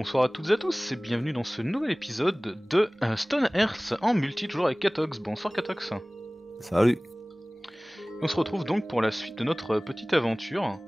bonsoir à toutes et à tous et bienvenue dans ce nouvel épisode de euh, Stone Earth en multi, toujours avec Katox. Bonsoir Katox. Salut. On se retrouve donc pour la suite de notre petite aventure.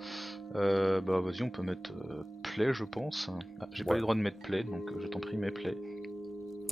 Euh, bah vas-y, on peut mettre euh, play, je pense. Ah, j'ai pas les droits de mettre play, donc euh, je t'en prie, mets play.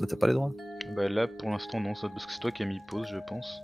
Ah, T'as pas les droits? Bah là, pour l'instant, non, parce que c'est toi qui as mis pause, je pense.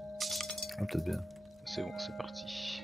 ah, Peut-être bien. C'est bon, c'est parti.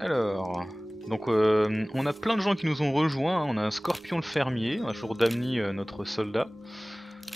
Alors, donc euh, on a plein de gens qui nous ont rejoints. hein. On a Scorpion le fermier, a toujours Damni, euh, notre soldat.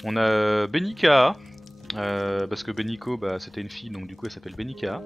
On a Benika, euh, parce que Beniko, bah, c'était une fille, donc du coup elle s'appelle Benika.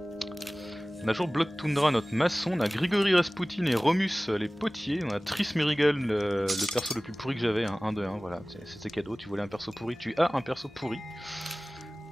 On a toujours Blood Tundra, notre maçon. On a Grigory Rasputin et Romus, euh, les potiers. On a Tris Merigal, le, perso le plus pourri que j'avais, hein, 1 de 1, voilà, c'était cadeau. Tu voulais un perso pourri, tu as un perso pourri.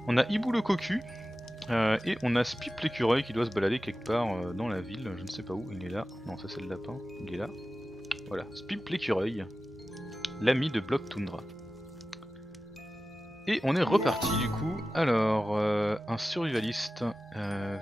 On a Ibu le cocu, euh, et on a Spip l'écureuil qui doit se balader quelque part euh, dans la ville, je ne sais pas où, il est là. Non, ça c'est le lapin, il est là. Voilà, Spip l'écureuil, l'ami de Block Tundra. Et on est reparti du coup. Alors, euh, un survivaliste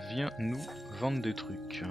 vient nous vendre des trucs.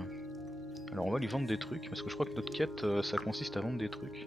Alors on va lui vendre des trucs, parce que je crois que notre quête, ça consiste à vendre des trucs.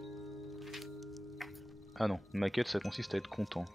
Ah non, ma quête, ça consiste à être content.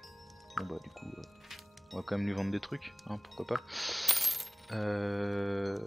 Bon bah du coup... on va quand même lui vendre des trucs, hein, pourquoi pas. Euh...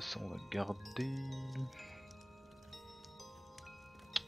Ça on va garder.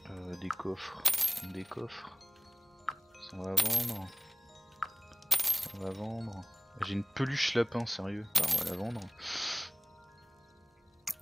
Euh, des coffres. Des coffres. Ça on va vendre. Ça on va vendre. J'ai une peluche lapin, sérieux. Bah, on va la vendre.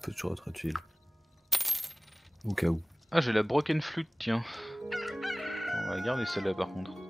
Peut toujours être utile. Au cas où. Ah j'ai la broken flute, tiens. On va garder celle-là par contre.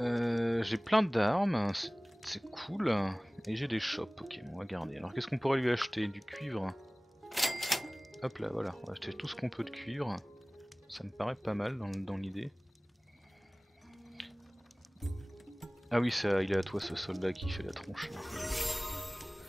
Euh, j'ai plein d'armes, c'est- cool. Et j'ai des shops, ok, on va garder. Alors qu'est-ce qu'on pourrait lui acheter? Du cuivre. Hop là, voilà, on va acheter tout ce qu'on peut de cuivre. Ça me paraît pas mal dans, dans l'idée. Ah oui, ça, il est à toi ce soldat qui fait la tronche là.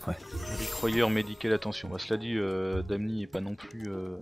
Ouais. Recroyeur médical, attention. Bah, cela dit, euh, Damni est pas non plus, euh,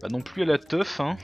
pas non plus à la teuf, hein.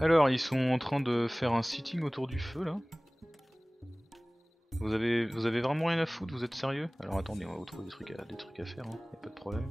Alors, ils sont en train de faire un sitting autour du feu là. Vous avez, vraiment rien à foutre Vous êtes sérieux? Alors attendez, on va vous trouver des trucs à, faire, hein. y a pas de problème.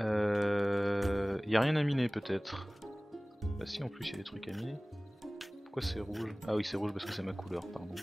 Euh, y a rien à miner peut-être. Bah si, en plus y a des trucs à miner. Pourquoi c'est rouge? Ah oui, c'est rouge parce que c'est ma couleur, pardon.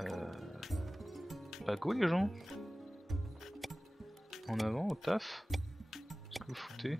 Euh... Bah go les gens En avant, au taf Qu'est-ce que vous foutez?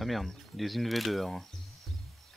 Ah merde, des invaders.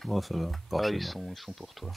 Bon, ça va. Ah ils sont, ils sont pour toi.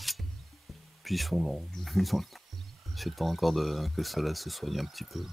Puis ils sont ont... J'ai le temps encore de... que cela se soigne un petit peu.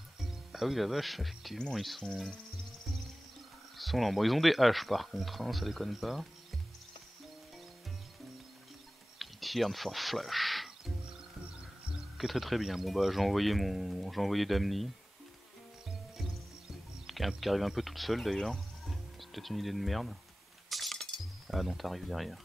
Ah oui la vache, effectivement ils sont... Ils sont lents. Bon ils ont des haches par contre, hein, ça déconne pas. Yearn for flash. Ok très très bien. Bon bah j'ai envoyé mon. J'ai envoyé Damni. Qui, arrive un peu toute seule d'ailleurs. C'est peut-être une idée de merde. Ah non t'arrives derrière.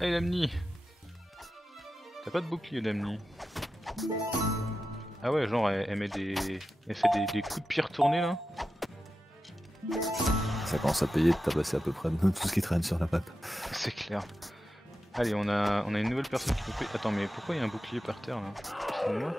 Allez Damni T'as pas de bouclier Damni Ah ouais genre elle, elle met des. Elle fait des, des coups de pied retournés là Ça commence à payer de tabasser à peu près tout ce qui traîne sur la map. C'est clair. Allez, on a, on a une nouvelle personne qui peut. Attends, mais pourquoi il y a un bouclier par terre là? C'est moi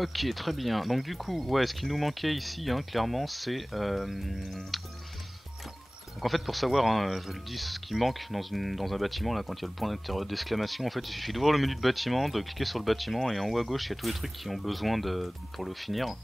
Ok, très bien. Donc du coup, ouais, ce qui nous manquait ici, hein, clairement, c'est... euh, Donc en fait, pour savoir, hein, je le dis, ce qui manque dans, un bâtiment, là, quand il y a le point d'exclamation, en fait, il suffit d'ouvrir le menu de bâtiment, de cliquer sur le bâtiment, et en haut à gauche, il y a tous les trucs qui ont besoin de, pour le finir.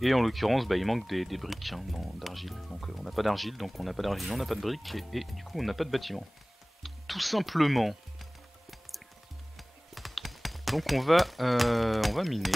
Et en l'occurrence, bah, il manque des, briques hein, d'argile. Donc euh, on n'a pas d'argile, donc on n'a pas d'argile, on n'a pas de briques, et du coup, on n'a pas de bâtiment. Tout simplement. Donc on va, euh, on va miner.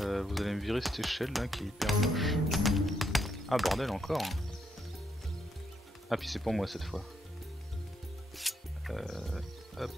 Euh, vous allez me virer cette échelle là qui est hyper moche. Ah bordel encore. Ah puis c'est pour moi cette fois. Euh, hop.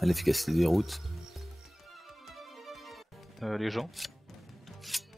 À l'efficacité des routes. Euh, les gens.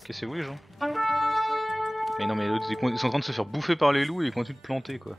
Cassez-vous les gens. Mais non mais l'autre, ils sont en train de se faire bouffer par les loups et ils continuent de planter quoi.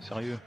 Sérieux.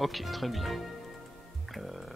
Ok, très bien. Euh...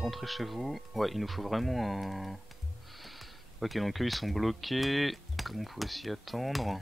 Rentrez chez vous. Ouais, il nous faut vraiment un... Ok, donc eux ils sont bloqués, comme on pouvait s'y attendre?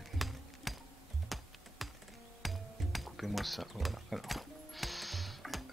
Coupez-moi ça, voilà. Alors,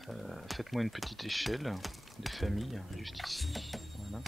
euh, faites-moi une petite échelle des familles, juste ici. Voilà.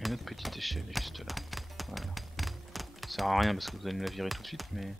Une autre petite échelle, juste là. Sert à rien parce que vous allez me la virer tout de suite, mais...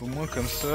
Au moins comme ça...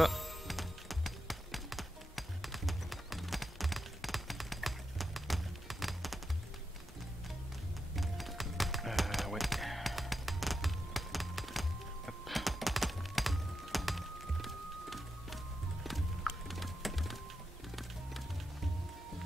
Euh,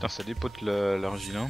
ça dépote la- l'argile, hein.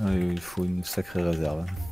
Ah, il faut une sacrée réserve. Euh,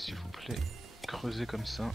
s'il vous plaît, creuser comme ça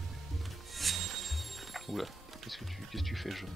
Oula, qu'est-ce que tu, qu'est-ce que tu fais, jeu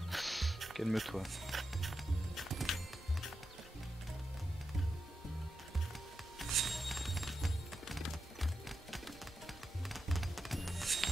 Calme-toi.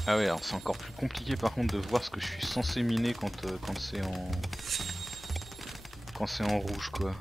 Ah ouais, alors c'est encore plus compliqué par contre de voir ce que je suis censé miner quand, euh, quand c'est en... Quand c'est en rouge quoi.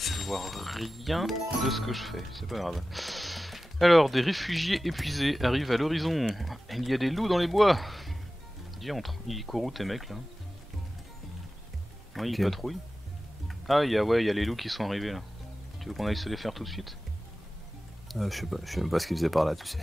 Je vois rien de ce que je fais, c'est pas grave. Alors, des réfugiés épuisés arrivent à l'horizon. Il y a des loups dans les bois. Diantre, ils courent tes mecs là Oui, ils patrouillent. Ah, y a, ouais, il y a les loups qui sont arrivés là. Tu veux qu'on aille se les faire tout de suite? Euh, je sais pas, je sais même pas ce qu'ils faisaient par là, tu sais.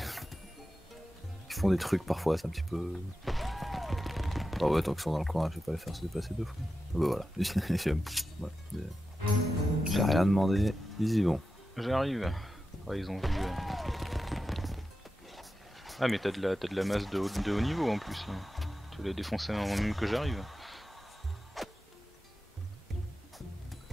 Ils font des trucs parfois, c'est un petit peu. Ah ouais, tant qu'ils sont dans le coin, je vais pas les faire se déplacer deux fois. Ah bah voilà, J'aime- voilà. J'ai rien demandé, ils y vont. J'arrive. Ouais, ils ont vu. euh. Ah, mais t'as de la, de la masse de haut, de haut niveau en plus. Là. Tu l'as défoncé avant même que j'arrive.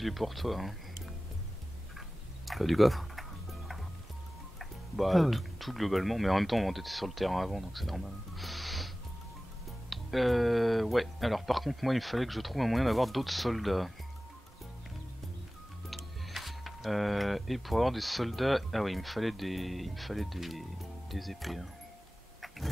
Il est pour toi. Hein. Pas du coffre? Bah, Ah ouais. tout, tout globalement, mais en même temps, on était sur le terrain avant, donc c'est normal. Euh, ouais, alors par contre, moi il me fallait que je trouve un moyen d'avoir d'autres soldats. Euh, et pour avoir des soldats. Ah oui, il me fallait des. Il me fallait des. des épées là.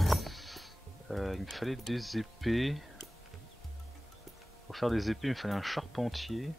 Euh, il me fallait des épées. Pour faire des épées, il me fallait un charpentier.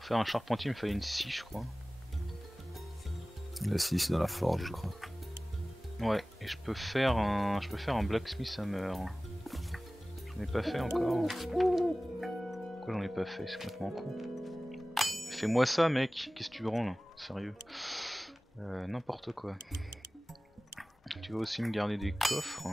Pour faire un charpentier, il me fallait une scie, je crois. La 6 dans la forge, je crois. Ouais, et je peux faire un, je peux faire un blacksmith hammer. J'en ai pas fait encore. Pourquoi j'en ai pas fait? C'est complètement con. Fais-moi ça, mec. Qu'est-ce que tu branles Sérieux. Euh, N'importe quoi. Tu vas aussi me garder des coffres.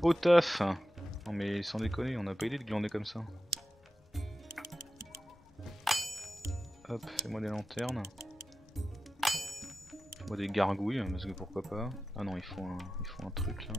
Au taf Non mais sans déconner, on n'a pas idée de glander comme ça. Hop, fais-moi des lanternes. Fais-moi des gargouilles, parce que pourquoi pas. Ah non, il faut un, il faut un truc là.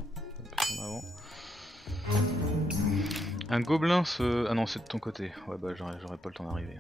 Un gobelin se... Ah non, c'est de ton côté. Ouais bah j'aurais pas le temps d'arriver.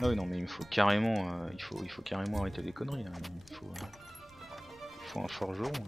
Ah oui non mais il me faut carrément, euh, il faut, il faut carrément arrêter les conneries. là. Il faut, euh, il faut un forgeron. là.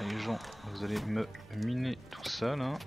Allez gens, vous allez me miner tout ça là.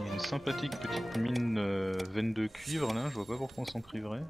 Il y a une sympathique petite mine euh, veine de cuivre là, je vois pas pourquoi on s'en priverait.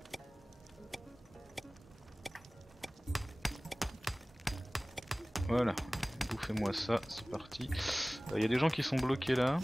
Voilà, bouffez-moi ça, c'est parti. Il y a des gens qui sont bloqués là.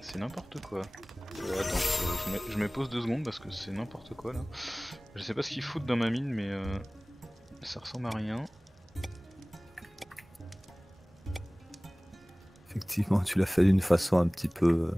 C'est n'importe quoi. Euh, attends, euh, je, me, je me pose deux secondes parce que c'est n'importe quoi là. Je sais pas ce qu'ils foutent dans ma mine mais euh, ça ressemble à rien. Effectivement, tu l'as fait d'une façon un petit peu. euh,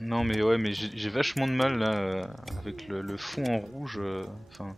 Non mais ouais mais j'ai vachement de mal là euh, avec le, le fond en rouge. euh, Enfin,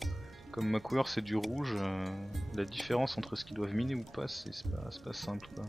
comme ma couleur c'est du rouge, euh, la différence entre ce qu'ils doivent miner ou pas, c'est pas, simple quoi.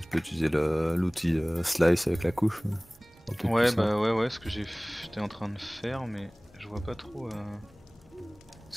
Tu peux utiliser l'outil slice avec la couche. peut-être Ouais bah ouais ouais ce que j'étais en train de faire mais je vois pas trop.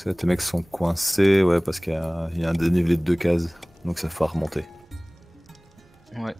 euh, tes mecs sont coincés, ouais, parce qu'il y, a il y a un dénivelé de deux cases. Donc ça fera remonter. Ouais.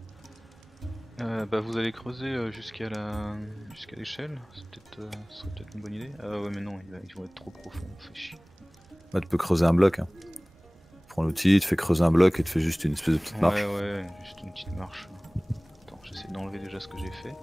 Euh, bah vous allez creuser euh, jusqu'à la jusqu'à l'échelle, c'est peut-être euh, ce serait peut-être une bonne idée. Ah ouais mais non, ils, va- vont être trop profonds, fait chier. Bah, tu peux creuser un bloc. Hein. Prends l'outil, tu fais creuser un bloc et tu fais juste une espèce de petite marche. Ouais ouais, juste une petite marche. Attends, j'essaie d'enlever déjà ce que j'ai fait.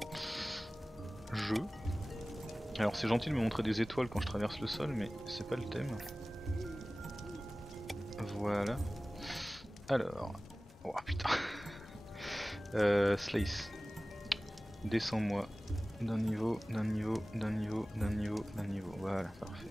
Je. Alors c'est gentil de me montrer des étoiles quand je traverse le sol, mais c'est pas le thème. Voilà. Alors. Oh putain. euh, Slice. Descends-moi. D'un niveau, d'un niveau, d'un niveau, d'un niveau, d'un niveau. Voilà, parfait.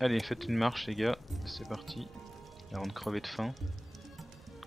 Allez, faites une marche les gars, c'est parti. Avant de crever de faim.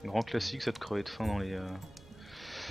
Grand classique, de crever de faim dans les... euh,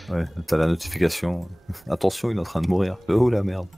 Ouais, t'as la notification. Attention, il est en train de mourir. Oh la merde.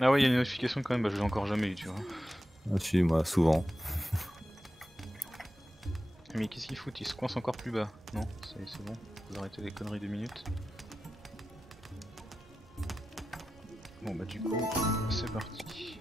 Ah ouais, il y a une notification quand même, bah je l'ai encore jamais eu, tu vois. Ah, si, moi, souvent. Mais qu'est-ce qu'il fout Il se coince encore plus bas. Non, c'est c'est bon. Vous arrêtez les conneries deux minutes. Bon bah du coup, c'est parti.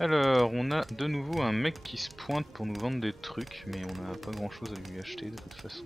Alors, on a de nouveau un mec qui se pointe pour nous vendre des trucs, mais on n'a pas grand chose à lui acheter de toute façon.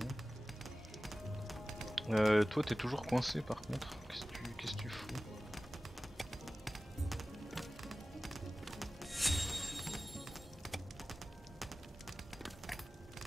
Euh, toi t'es toujours coincé par contre, qu'est-ce que tu, qu'est-ce que tu fous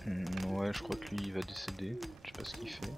Hmm, Ouais, je crois que lui il va décéder, je sais pas ce qu'il fait.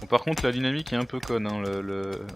Bon, par contre, la dynamique est un peu conne. Hein. Le,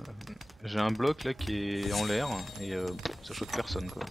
J'ai un bloc là qui est en l'air et euh, ça choque personne quoi.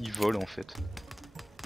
Il vole en fait.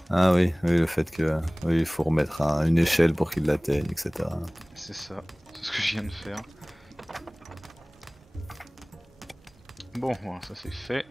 Ah oui, oui, le fait que oui, il faut remettre un- une échelle pour qu'il l'atteigne, etc. C'est ça, c'est ce que je viens de faire. Bon, voilà, ça c'est fait.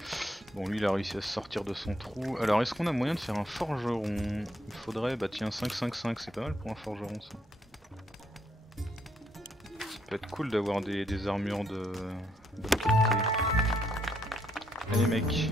Bon, lui il a réussi à sortir de son trou. Alors, est-ce qu'on a moyen de faire un forgeron? Il faudrait, bah tiens, 5-5-5, c'est pas mal pour un forgeron ça. Ça peut être cool d'avoir des, armures de qualité. Allez, mec.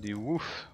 Des woufs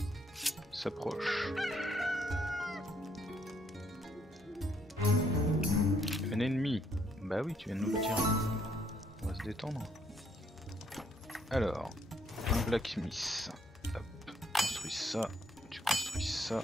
Un ennemi Bah oui, tu viens de nous le dire. On va se détendre. Alors, un blacksmith. Hop, construis ça. Tu construis ça.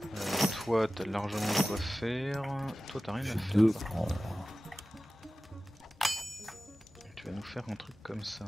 Euh, toi, t'as largement de quoi faire. Toi, t'as rien à faire. deux. Tu vas nous faire un truc comme ça.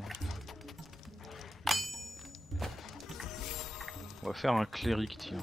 On va faire un cléric, tiens.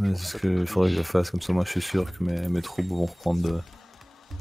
Ouais, c'est ce qu'il faudrait que je fasse, comme ça moi je suis sûr que mes, mes troupes vont reprendre de,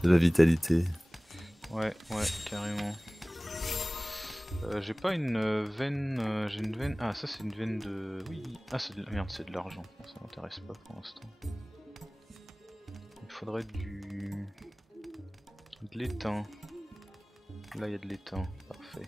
de la vitalité. Ouais, ouais, carrément. Euh, j'ai pas une euh, veine. euh, j'ai une veine. Ah, ça c'est une veine de. Oui. Ah, c'est de la merde, c'est de l'argent. Ça m'intéresse pas pour l'instant. Il faudrait du. de l'étain. Là, il y a de l'étain. Parfait.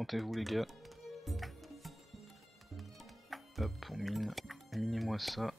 Pointez-vous, les gars. Hop, on mine. Minez-moi ça.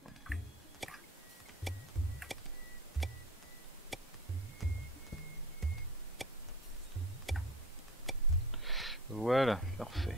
Voilà, parfait.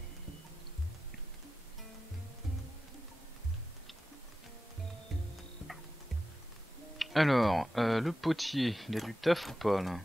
Alors, euh, le potier, il a du taf ou pas là?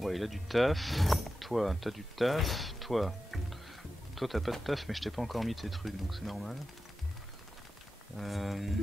Ouais, il a du taf. Toi, t'as du taf. Toi, toi t'as pas de taf, mais je t'ai pas encore mis tes trucs, donc c'est normal. Euh...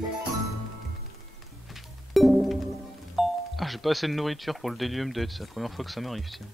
Ah, j'ai pas assez de nourriture pour le délium d'aide, c'est la première fois que ça m'arrive, tiens.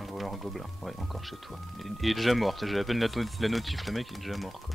Un voleur gobelin, ouais, encore chez toi. Il, est déjà mort, j'ai à peine la, la notif, le mec il est déjà mort quoi.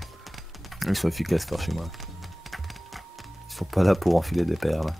Ils sont efficaces par chez moi. Ils sont pas là pour enfiler des perles.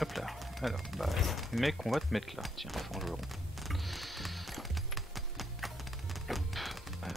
Hop là, alors, bah, mec, on va te mettre là, tiens, forgeron. Hop, euh,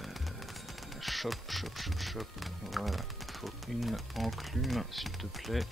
shop, shop, shop, shop, voilà, faut une enclume, s'il te plaît.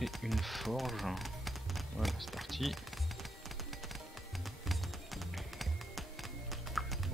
Et une forge. Voilà, c'est parti.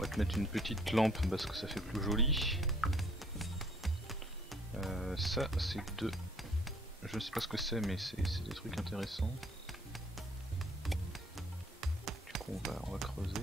Va te mettre une petite lampe parce que ça fait plus joli. Euh, ça, c'est deux. Je sais pas ce que c'est, mais c'est des trucs intéressants. Du coup, on va, on va creuser.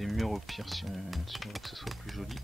Des murs au pire si on, si on veut que ce soit plus joli.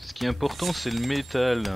Ce qui est important, c'est le métal.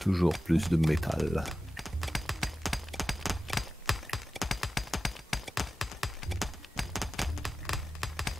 Toujours plus de métal.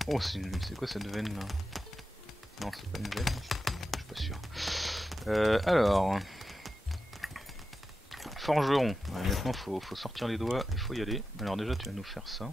Oh, c'est une- quoi cette veine là? Non, c'est pas une veine, je suis pas sûr. Euh, alors. Forgeron. Ouais, maintenant, faut, faut sortir les doigts, il faut y aller. Alors, déjà, tu vas nous faire ça.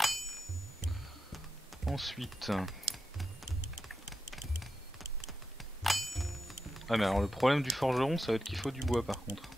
Ensuite. Ah, mais alors, le problème du forgeron, ça va être qu'il faut du bois par contre.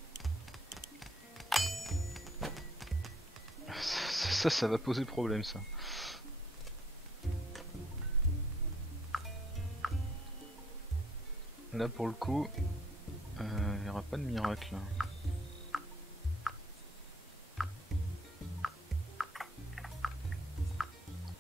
Ça, ça, va poser problème, ça. Là pour le coup, il n'y aura pas de miracle.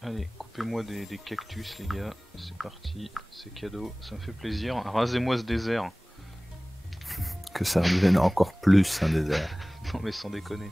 Allez, coupez-moi des, des cactus les gars, c'est parti, c'est cadeau, ça me fait plaisir. Rasez-moi ce désert. Que ça devienne encore plus un désert. Non mais sans déconner.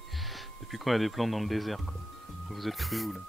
Depuis quand il y a des plantes dans le désert quoi Vous êtes cru où là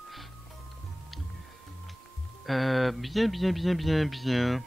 euh, Bien, bien, bien, bien, bien.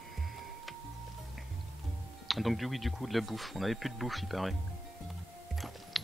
Donc du oui, du coup de la bouffe. On avait plus de bouffe il paraît.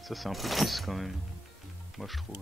Ça c'est un peu triste quand même. Moi je trouve.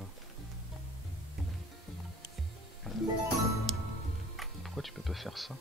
Pourquoi tu peux pas faire ça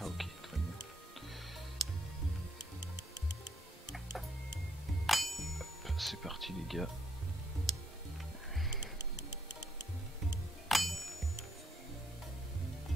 Ah ok, très bien. C'est parti les gars.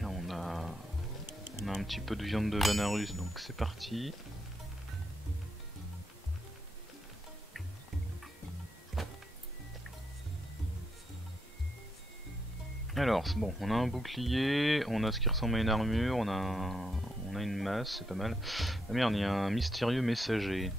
Là on a on a un petit peu de viande de Vanarus donc c'est parti. Bon, on a un bouclier, on a ce qui ressemble à une armure, on a un- on a une masse, c'est pas mal. Ah merde, il y a un mystérieux messager.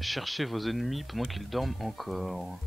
Cherchez vos ennemis pendant qu'ils dorment encore.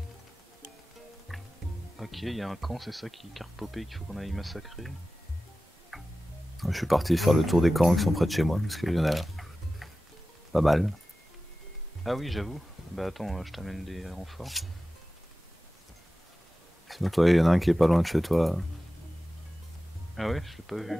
Ok, il y a un camp, c'est ça qui carte popé qu'il faut qu'on aille massacrer. Je suis parti faire le tour des camps qui sont près de chez moi parce qu'il y en a pas mal. Ah oui, j'avoue. Bah attends, euh, je t'amène des renforts. Sinon, toi, il y en a un qui est pas loin de chez toi. Ah ouais, je l'ai pas vu.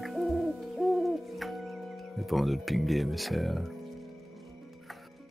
Il pas mal de pinguer, mais c'est. euh,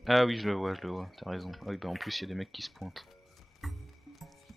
Ah oui, je le vois, je le vois, t'as raison. Ah oui, bah en plus, il y a des mecs qui se pointent.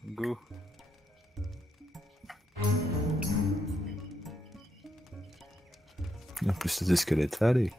Go. En plus, des squelettes, allez.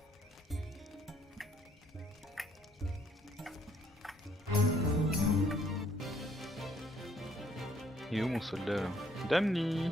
Damni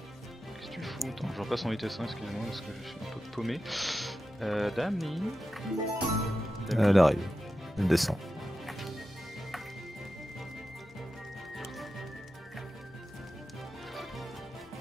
Qu'est-ce que tu fous Attends, je repasse en vitesse 1, excusez-moi, parce que je suis un peu paumé. Euh, Damni Damni. Elle arrive. Elle descend.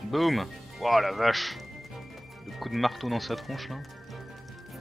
Boum Oh la vache Le coup de marteau dans sa tronche là.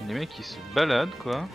Les mecs ils se baladent quoi.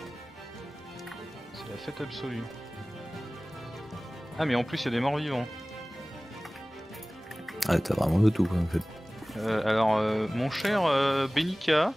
C'est la fête absolue. Ah mais en plus il y a des morts vivants. Ah, t'as vraiment de tout, quoi, en fait. Euh, alors, euh, mon cher euh, Benika,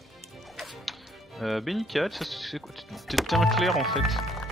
euh, Benika, c'est quoi? T'es un clair en fait.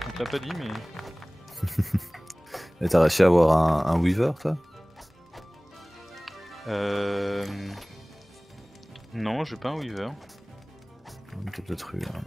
On te l'a pas dit, mais. T'as réussi à avoir un, un Weaver, toi? Euh... Non, j'ai pas un Weaver. Peut-être eu un.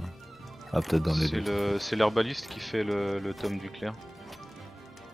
Ah, peut-être dans les C'est deux. c'est l'herbaliste qui fait le, le tome du clair.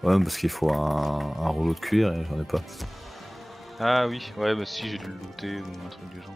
Ouais, parce qu'il faut un, un rouleau de cuir et j'en ai pas. Ah oui, ouais, bah si j'ai dû le looter ou un truc du genre.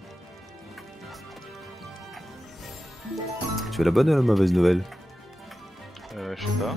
Tu veux la bonne ou la mauvaise nouvelle? Euh, je sais pas.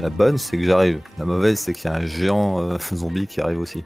La bonne, c'est que j'arrive. La mauvaise, c'est qu'il y a un géant euh, zombie qui arrive aussi.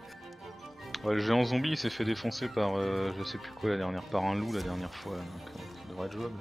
Ouais, le géant zombie il s'est fait défoncer par euh, je sais plus quoi la dernière, par un loup la dernière fois, donc euh, ça devrait être jouable.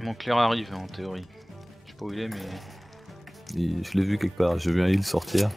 Mon clair arrive hein, en théorie. Je sais pas où il est mais. Il- je l'ai vu quelque part. J'ai vu un heal sortir.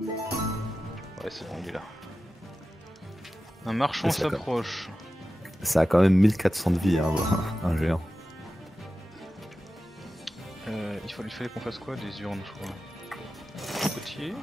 Ouais c'est bon il est là. Un marchand s'approche. Ça a quand même 1400 de vie, hein, un géant. Euh, il, fallait qu'on fasse quoi Des urnes je crois. Potier.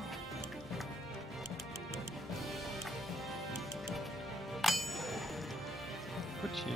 Potier.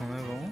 En avant.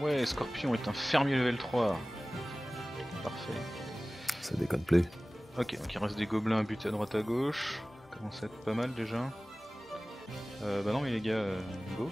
Ouais, Scorpion est un fermier level 3. Parfait. Ça déconne plus. Ok, donc il reste des gobelins à buter à droite à gauche. Commence à être pas mal déjà. Euh, bah non mais les gars, euh, go.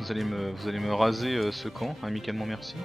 Vous allez me, vous allez me raser euh, ce camp, amicalement merci.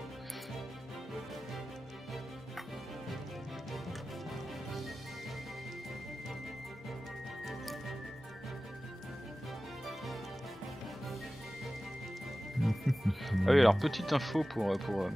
Ah oui, alors petite info pour, pour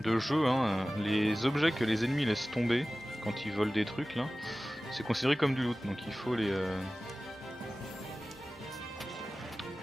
de jeu, hein, les objets que les ennemis laissent tomber quand ils volent des trucs là, c'est considéré comme du loot, donc il faut les. euh,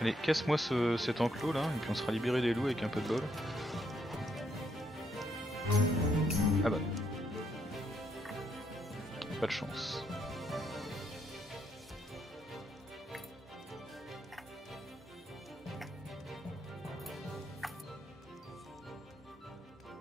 Allez, casse-moi ce- cet enclos là, et puis on sera libéré des loups avec un peu de bol. Ah bah. Pas de chance.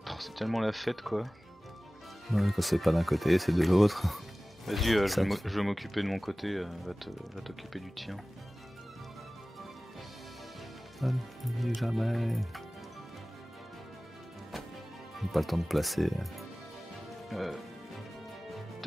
Oh, c'est tellement la fête quoi. Ouais, quand c'est pas d'un côté, c'est de l'autre. Vas-y, euh, je vais je m'occuper de mon côté, euh, va t'occuper du tien. jamais. Pas le temps de placer. Euh...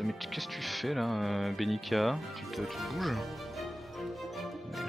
Mais qu'est-ce que tu fais là, euh, Benika tu te, tu te bouges?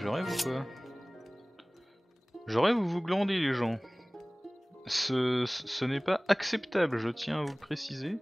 Je rêve ou quoi? Je rêve ou vous glandez les gens Ce, ce, ce n'est pas acceptable, je tiens à vous le préciser.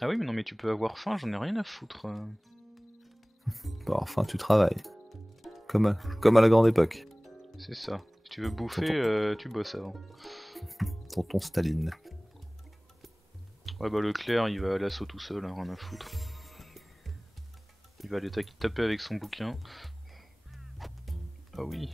Ah oui, mais non, mais tu peux avoir faim, j'en ai rien à foutre. Bon, enfin, tu travailles. Comme à, comme à la grande époque. C'est ça. Si tu veux bouffer, Tonton. euh, tu bosses avant. Tonton Staline. Ouais bah Leclerc il va à l'assaut tout seul, hein, rien à foutre. Il va aller ta- taper avec son bouquin. Ah oui.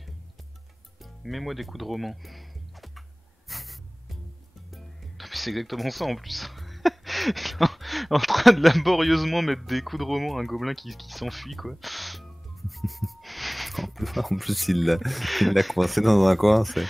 Mets-moi des coups de roman. C'est exactement ça en plus. En train de laborieusement mettre des coups de roman à un gobelin qui, qui s'enfuit quoi. En plus, il l'a il l'a coincé dans un coin, c'est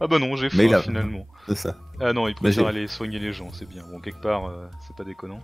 ah bah non, j'ai faim a- finalement. c'est ça. Ah non, il Bah, préfère aller soigner les gens, c'est bien. Bon, quelque part, euh, c'est pas déconnant.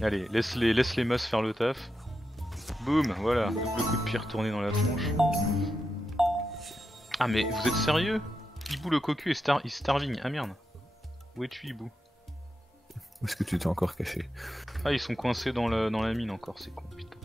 Allez, laisse les, laisse les masses faire le taf. Boum, voilà, double coup de pied retourné dans la tronche. Ah mais vous êtes sérieux? Hibou le cocu est, star est starving. Ah merde. Où es-tu Hibou? Où est-ce que tu t'es encore caché Ah ils sont coincés dans, la mine encore, c'est con, putain.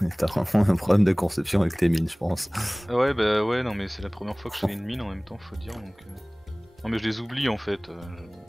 T'as vraiment un problème de conception avec tes mines, je pense. Ah ouais bah ouais non mais c'est la première fois que je fais une mine en même temps faut dire donc... euh. Non mais je les oublie en fait, euh,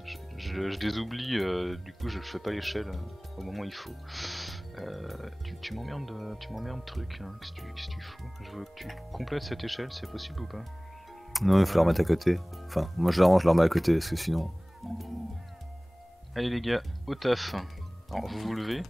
je, je- je les oublie, euh, du coup je fais pas l'échelle euh, au moment où il faut. Euh, tu tu m'emmerdes tu m'emmerdes truc, hein. qu'est-ce que tu, qu'est-ce que tu fous? Je veux que tu complètes cette échelle, c'est possible ou pas? Non, il faut la remettre à côté. Enfin, moi je la range, je la remets à côté, parce que sinon. Allez les gars, au taf. Alors vous vous levez?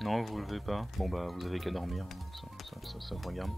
Non vous vous levez pas Bon bah vous avez qu'à dormir, hein. ça, vous regarde.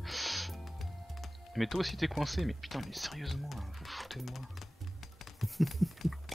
Mais toi aussi t'es coincé, mais putain mais sérieusement, hein, vous foutez de moi.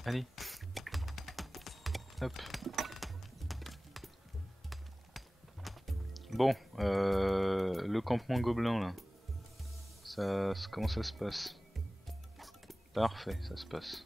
Allez. Hop. Bon, euh, le campement gobelin là. Ça- comment ça se passe? Parfait, ça se passe.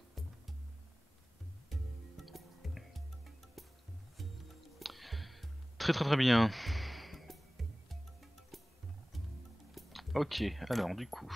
Très très très bien. Ok, alors du coup,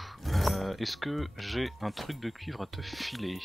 euh, est-ce que j'ai un truc de cuivre à te filer?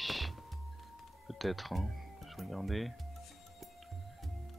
Peut-être, hein. Je vais regarder.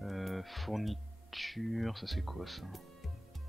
Euh, fourniture, ça c'est quoi ça?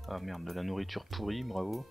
Ah merde, de la nourriture pourrie, bravo.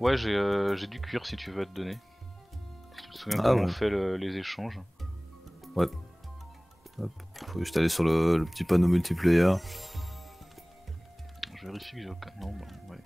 Ouais, j'ai euh, du cuir si tu veux te donner. Te souviens Ah comment on ouais. fait le- les échanges. Faut juste aller sur le, le petit panneau multiplayer. Je vérifie que j'ai aucun. Non, bon, ouais.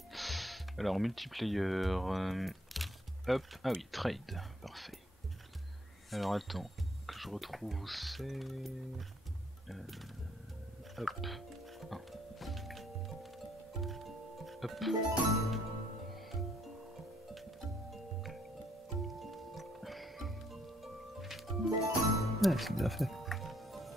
Alors, multiplayer. euh, Hop, ah oui, trade, parfait. Alors attends, que je retrouve où c'est. Euh, Hop. Ah. Hop. Ouais, c'est bien fait.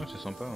Ah, c'est sympa. Ouais.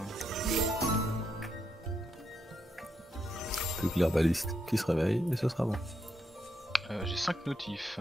Plus que l'herbaliste qui se réveille et ce sera bon. Euh, J'ai 5 notifs.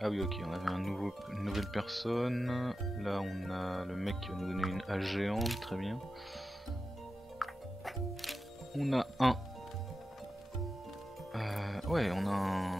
Ah oui, ok, on avait un nouveau, une nouvelle personne. Là, on a le mec qui va nous donner une hache géante, très bien. On a un. Euh, ouais, on a un.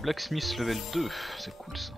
Blacksmith level 2, c'est cool ça.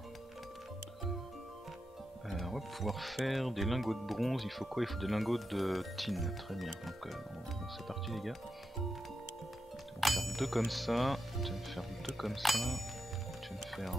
Euh, on va pouvoir faire des lingots de bronze. Il faut quoi? Il faut des lingots de tin, très bien. Donc, euh, c'est parti, les gars. Tu vas me faire deux comme ça, tu vas me faire deux comme ça, tu vas me faire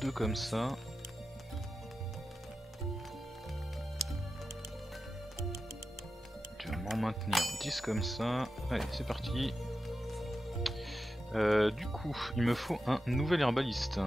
deux comme ça. Tu vas m'en maintenir 10 comme ça. Allez, c'est parti. Euh, du coup, il me faut un nouvel herbaliste.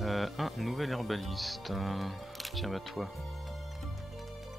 Euh, un nouvel herbaliste. Tiens, bah toi.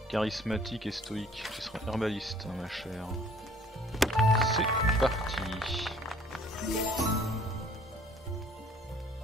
Charismatique et stoïque, tu seras herbaliste, hein, ma chère. C'est parti.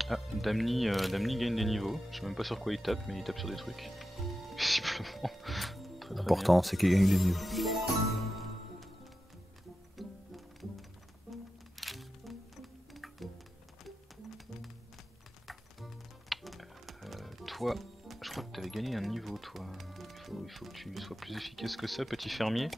Ah, Damni, euh, Damni gagne des niveaux. Je sais même pas sur quoi il tape, mais il tape sur des trucs. Visiblement. L'important, c'est qu'il gagne des niveaux. Plus efficace que ça, petit fermier.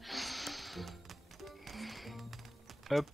Hop,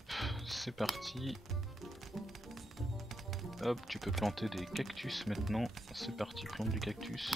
c'est parti. Hop, tu peux planter des cactus maintenant. C'est parti, plante du cactus.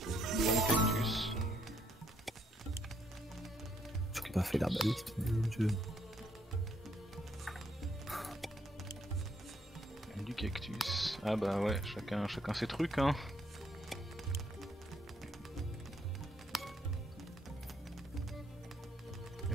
Plante cactus. J'ai pas fait l'herbaliste, mais mon dieu. Du cactus. Ah bah ouais, chacun, chacun ses trucs hein.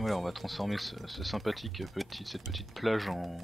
Voilà, on va transformer ce, sympathique petit, cette petite plage en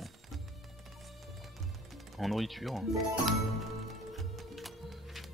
en nourriture.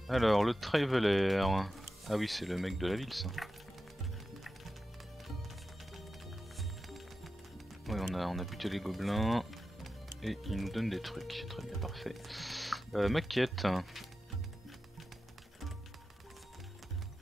Alors le Traveler. Ah oui, c'est le mec de la ville ça. Oui, on a, on a buté les gobelins et il nous donne des trucs. Très bien, parfait. Euh, maquette.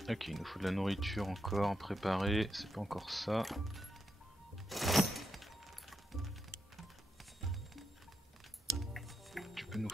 Ok, il nous faut de la nourriture encore à préparer. C'est pas encore ça.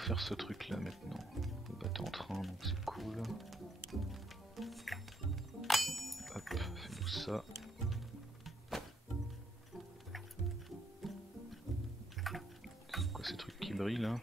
Faire ce truc là maintenant. Le bateau en train, donc c'est cool. Hop, fais-nous ça. C'est quoi ces trucs qui brillent là?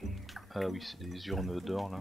Ah oui, c'est des urnes d'or là.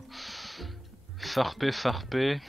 Farpé, farpé.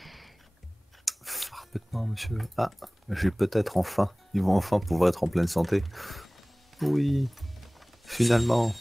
Parfaitement, monsieur. Ah, j'ai peut-être enfin. Ils vont enfin pouvoir être en pleine santé. Oui. Finalement.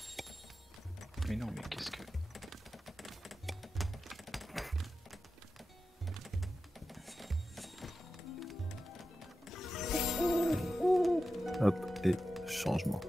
Hop, et changement.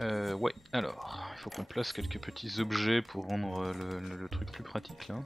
Euh, ouais, alors, il faut qu'on place quelques petits objets pour rendre le, le- le truc plus pratique là.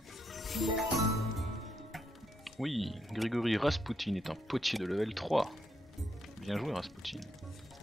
Oui, Grigory Rasputin est un potier de level 3. Bien joué Rasputin.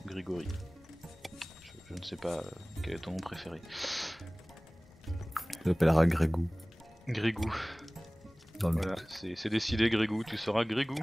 Grigory. Je, je ne sais pas euh, quel est ton nom préféré. Je l'appellera Grégou Grigou. dans le Voilà, c'est décidé Grigou, tu seras Grigou.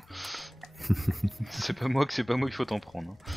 c'est pas moi que c'est pas moi qu'il faut t'en prendre. hein.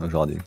Un jardin.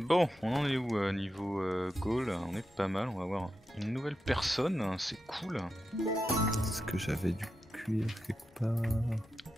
Bon, on en est où euh, niveau euh, goal On est pas mal, on va avoir une nouvelle personne, c'est cool. Est-ce que j'avais du fuir quelque part?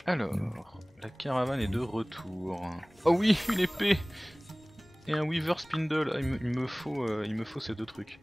Alors, la caravane est de retour. Oh oui, une épée Et un Weaver Spindle. Ah, il, me, faut, euh, il me faut ces deux trucs.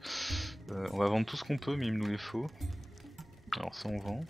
Euh, on va vendre tout ce qu'on peut, mais il nous les faut. Alors ça on vend.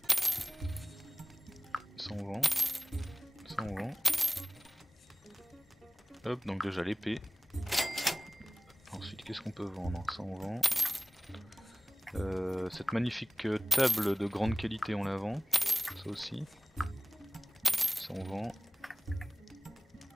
Ça on vend. Ça on vend. Hop, donc déjà l'épée. Ensuite, qu'est-ce qu'on peut vendre? Ça on vend. Euh, cette magnifique table de grande qualité, on la vend. Ça aussi. Ça on vend.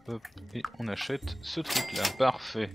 Hop, et on achète ce truc là. Parfait.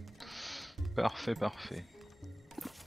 Parfait, parfait.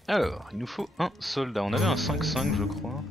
Alors, il nous faut un soldat. On avait un 5-5 je crois.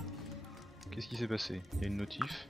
Qu'est-ce qui s'est passé? Il y a une notif.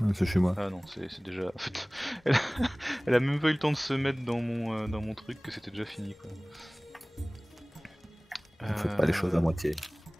Ah, C'est chez moi. Ah non, c'est déjà. En fait, elle, a... elle a même pas eu le temps de se mettre dans mon, euh, dans mon truc que c'était déjà fini quoi. Faites pas les choses à Euh, moitié.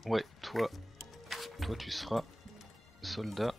Ouais, toi, toi tu seras soldat.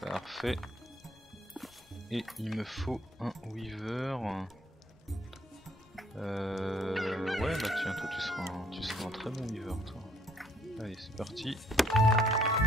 Parfait. Et il me faut un Weaver. Euh, ouais, bah tiens, toi tu seras un, tu seras un très bon Weaver, toi. Allez, c'est parti.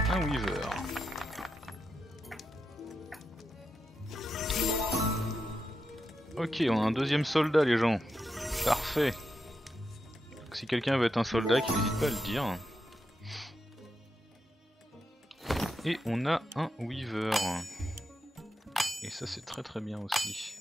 Un Weaver. Ok, on a un deuxième soldat, les gens. Parfait. Donc, si quelqu'un veut être un soldat, qu'il n'hésite pas à le dire. Et on a un Weaver. Ça c'est très très bien aussi.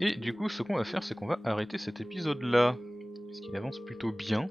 Et du coup ce qu'on va faire c'est qu'on va arrêter cet épisode là. Parce qu'il avance plutôt bien.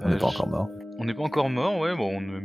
On n'est Euh, pas encore mort. On n'est pas encore mort, ouais, bon on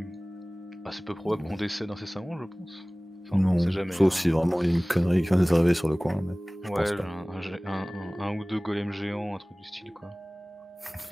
bah, c'est peu probable qu'on décède incessamment je pense. Enfin, non, on sait jamais. sauf hein. si vraiment il y a une connerie qui vient de arriver sur le coin. Mais... Ouais, pense pas. un, un gé- un- un- un ou deux golems géants, un truc du style quoi.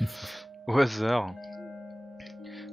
Au hasard.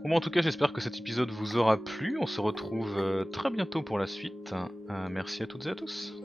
Bon, en tout cas, j'espère que cet épisode vous aura plu. On se retrouve euh, très bientôt pour la suite. Euh, merci à toutes et à tous.